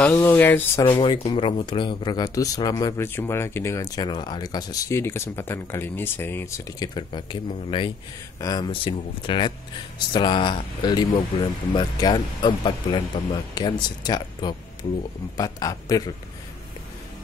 Halo guys, Assalamualaikum warahmatullahi wabarakatuh. Selamat berjumpa lagi dengan channel Ali Kasasi Di kesempatan kali ini saya ingin sedikit berbagi mengenai uh, mesin bubuk LED Setelah 5 bulan pemakaian, 4 bulan pemakaian sejak 24 April.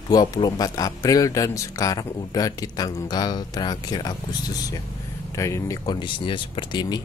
24 April dan sekarang udah di tanggal terakhir Agustus ya. Dan ini kondisinya seperti ini.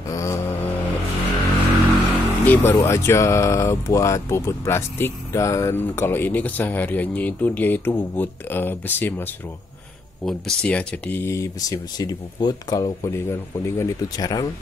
Uh, ini baru aja buat bubut plastik dan kalau ini kesehariannya itu dia itu bubut uh, besi mas bro. Bubut besi ya jadi besi-besi dibubut. Kalau kuningan-kuningan itu jarang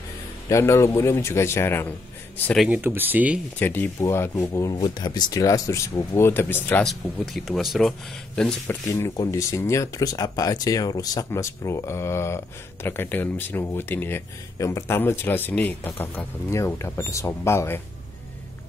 dan aluminium juga jarang sering itu besi jadi buat bubut habis dilas terus bubut habis dilas bubut gitu mas bro. Dan seperti ini kondisinya terus apa aja yang rusak mas bro uh, terkait dengan mesin bubut ini ya? Yang pertama jelas ini kakang-kakangnya udah pada sompal ya.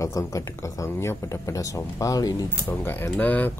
Kakang kakangnya pada pada sompal ini juga nggak enak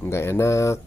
nggak enak.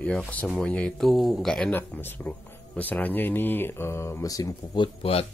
Ya semuanya itu nggak enak mas bro. Masalahnya ini uh, mesin bubut buat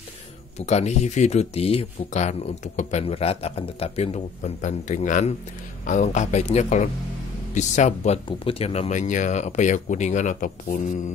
bukan heavy duty bukan untuk beban berat akan tetapi untuk beban ringan. Alangkah baiknya kalau bisa buat puput yang namanya apa ya kuningan ataupun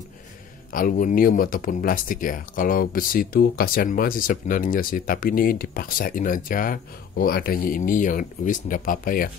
aluminium ataupun plastik ya. Kalau besi itu kasihan banget sih sebenarnya sih tapi ini dipaksain aja. Oh adanya ini yang wis ndak apa-apa ya.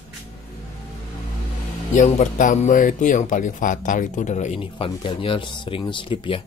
Yang pertama itu yang paling fatal itu adalah ini fan belnya sering slip ya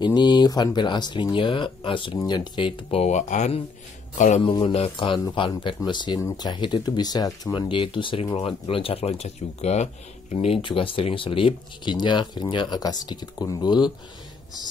ini fanbel aslinya aslinya dia itu bawaan. Kalau menggunakan fanbel mesin jahit itu bisa cuman dia itu sering loncat-loncat juga. Ini juga sering selip giginya akhirnya agak sedikit gundul.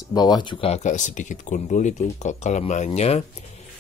Bawah juga agak sedikit gundul itu ke kelemahannya.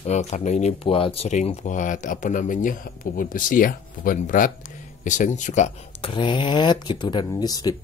E, karena ini buat sering buat apa namanya bubut besi ya beban berat. Biasanya suka keret gitu dan ini slip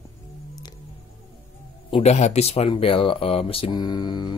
udah habis fan bel uh, mesin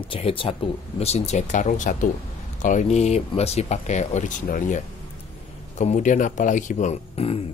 jahit satu mesin jahit karung satu. Kalau ini masih pakai originalnya. Kemudian apalagi bang?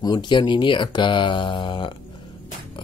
Kemudian ini agak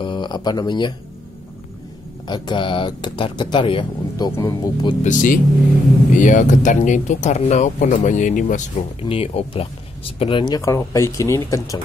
uh, apa namanya? Agak getar-getar ya untuk membubut besi. Ya getarnya itu karena apa namanya ini mas bro? Ini oblak. Sebenarnya kalau kayak gini ini kenceng.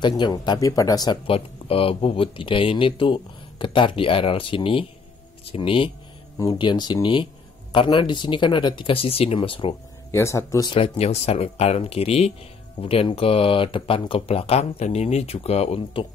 Kenceng tapi pada saat buat uh, bubut tidak ini tuh getar di areal sini sini kemudian sini. Karena di sini kan ada tiga sisi nih mas bro yang satu slide yang kanan kiri kemudian ke depan ke belakang dan ini juga untuk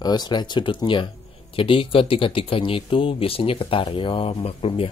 uh, slide sudutnya. Jadi ketiga-tiganya itu biasanya getar ya maklum ya.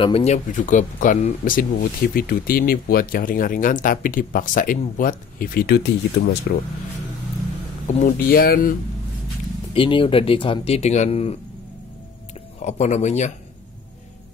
Namanya juga bukan mesin bubut heavy duty ini buat yang ringan-ringan tapi dipaksain buat heavy duty gitu mas bro. Kemudian ini udah diganti dengan apa namanya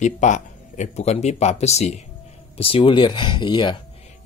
pipa. Eh bukan pipa besi. Besi ulir iya.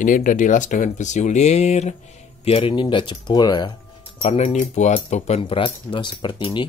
Ini udah dilas dengan besi ulir biar ini tidak jebol ya. Karena ini buat beban berat nah seperti ini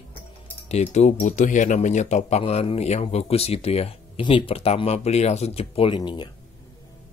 dia itu butuh ya namanya topangan yang bagus gitu ya. Ini pertama beli langsung jebol ininya.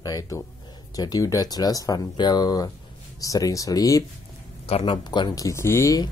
Nah itu. Jadi udah jelas fan belt sering selip karena bukan gigi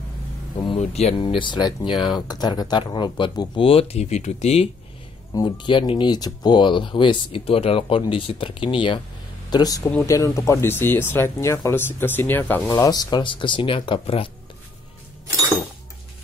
kemudian ini slide-nya getar-getar kalau buat bubut heavy duty. Kemudian ini jebol. Wes itu adalah kondisi terkini ya. Terus kemudian untuk kondisi slide-nya kalau ke sini agak ngelos kalau ke sini agak berat.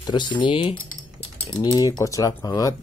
Terus ini ini koclak banget.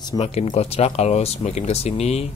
Semakin koclak kalau semakin ke sini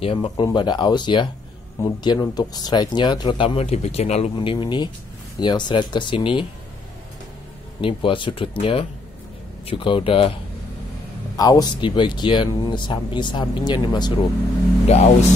ya maklum pada aus ya. Kemudian untuk slide-nya terutama di bagian aluminium ini yang slide ke sini ini buat sudutnya juga udah aus di bagian samping-sampingnya nih mas Ru udah aus.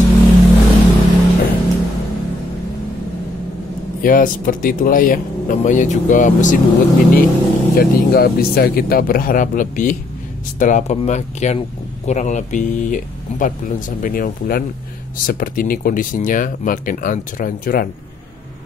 Ya seperti itulah ya. Namanya juga mesin bubut ini. Jadi nggak bisa kita berharap lebih. Setelah pemakaian kurang lebih 4 bulan sampai 5 bulan seperti ini kondisinya makin ancur-ancuran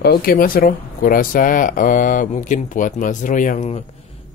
Oke Mas Ro, kurasa uh, mungkin buat Mas Ro yang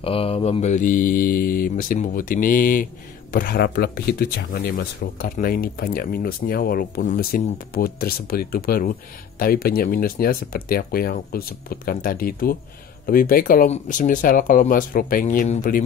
uh, membeli mesin bubut ini berharap lebih itu jangan ya Mas Ro karena ini banyak minusnya walaupun mesin bubut tersebut itu baru tapi banyak minusnya seperti aku yang aku sebutkan tadi itu. Lebih baik kalau semisal kalau Mas Ro pengen beli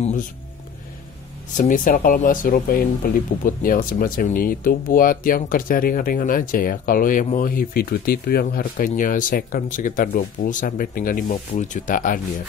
semisal kalau Mas Bro pengen beli puput yang semacam ini itu buat yang kerja ringan-ringan aja ya. Kalau yang mau heavy duty itu yang harganya second sekitar 20 sampai dengan 50 jutaan ya.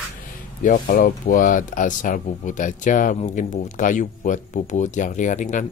Ya kalau buat asal puput aja mungkin puput kayu buat puput yang ringan-ringan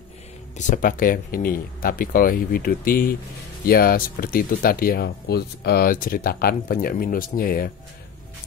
bisa pakai yang ini. Tapi kalau heavy duty ya seperti itu tadi yang aku uh, ceritakan banyak minusnya ya.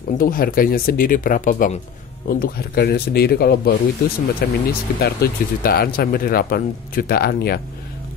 Untuk harganya sendiri berapa bang untuk harganya sendiri kalau baru itu semacam ini sekitar 7 jutaan sampai 8 jutaan ya.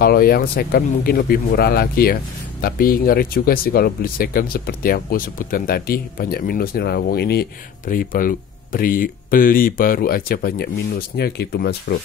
Kalau yang second mungkin lebih murah lagi ya. Tapi ngeri juga sih kalau beli second seperti yang aku sebutkan tadi banyak minusnya lah. Wong ini beli baru beri, beli baru aja banyak minusnya gitu mas bro.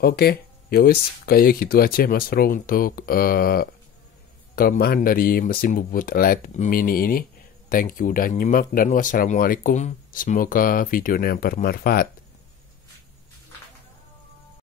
Oke ya wis kayak gitu aja mas bro untuk uh, kelemahan dari mesin bubut LED mini ini Thank you udah nyimak dan wassalamualaikum. Semoga videonya bermanfaat.